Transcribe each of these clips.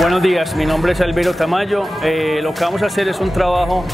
Buenos días, mi nombre es Alviro Tamayo. Eh, lo que vamos a hacer es un trabajo,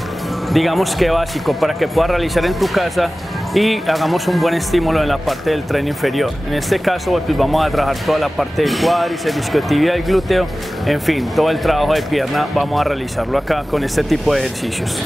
digamos que básico, para que puedas realizar en tu casa y hagamos un buen estímulo en la parte del tren inferior. En este caso pues vamos a trabajar toda la parte del cuádriceps, discotibial, glúteo, en fin, todo el trabajo de pierna vamos a realizarlo acá con este tipo de ejercicios.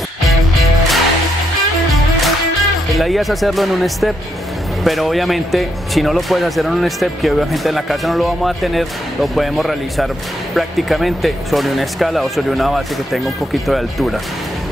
La idea es hacerlo en un step pero obviamente si no lo puedes hacer en un step, que obviamente en la casa no lo vamos a tener, lo podemos realizar prácticamente sobre una escala o sobre una base que tenga un poquito de altura.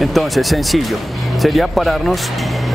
Entonces, sencillo, sería pararnos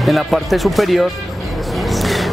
en la parte superior,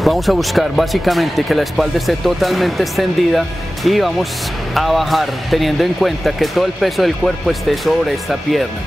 vamos a buscar básicamente que la espalda esté totalmente extendida y vamos a bajar teniendo en cuenta que todo el peso del cuerpo esté sobre esta pierna.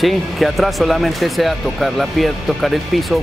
¿sí? Que atrás solamente sea tocar la pierna, tocar el piso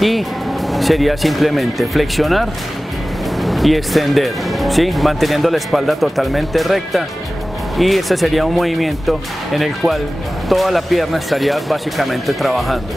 y sería simplemente flexionar y extender, ¿sí? manteniendo la espalda totalmente recta y ese sería un movimiento en el cual toda la pierna estaría básicamente trabajando.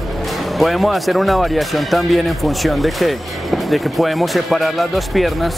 Podemos hacer una variación también en función de que, de que podemos separar las dos piernas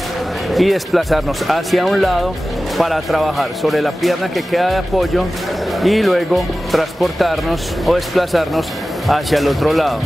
y desplazarnos hacia un lado para trabajar sobre la pierna que queda de apoyo y luego transportarnos o desplazarnos hacia el otro lado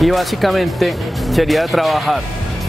y básicamente sería trabajar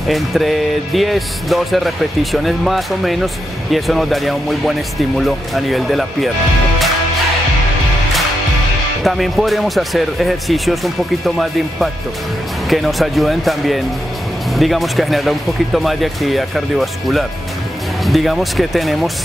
entre 10, 12 repeticiones más o menos y eso nos daría un muy buen estímulo a nivel de la pierna. También podríamos hacer ejercicios un poquito más de impacto que nos ayuden también, digamos que a generar un poquito más de actividad cardiovascular. Digamos que tenemos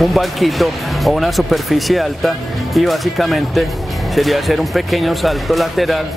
un banquito o una superficie alta y básicamente sería hacer un pequeño salto lateral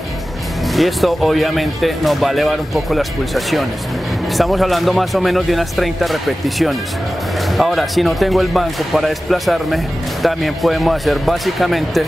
y esto obviamente nos va a elevar un poco las pulsaciones. Estamos hablando más o menos de unas 30 repeticiones. Ahora, si no tengo el banco para desplazarme, también podemos hacer básicamente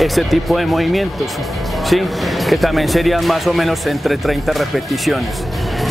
este tipo de movimientos, ¿sí? que también serían más o menos entre 30 repeticiones.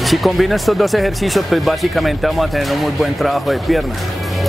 Si combino estos dos ejercicios, pues básicamente vamos a tener un muy buen trabajo de pierna.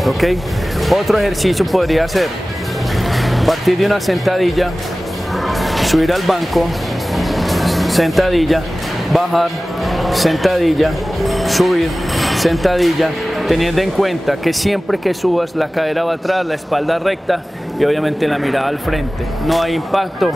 ¿ok? Otro ejercicio podría ser partir de una sentadilla subir al banco, sentadilla, bajar, sentadilla, subir, sentadilla, teniendo en cuenta que siempre que subas la cadera va atrás, la espalda recta y obviamente la mirada al frente. No hay impacto,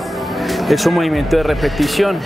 es un movimiento de repetición.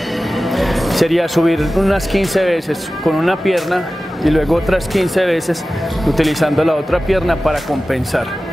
Sería subir unas 15 veces con una pierna y luego otras 15 veces utilizando la otra pierna para compensar.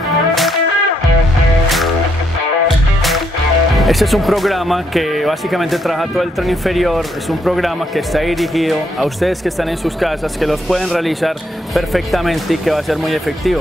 Este es un programa que básicamente trabaja todo el tren inferior, es un programa que está dirigido a ustedes que están en sus casas, que los pueden realizar perfectamente y que va a ser muy efectivo.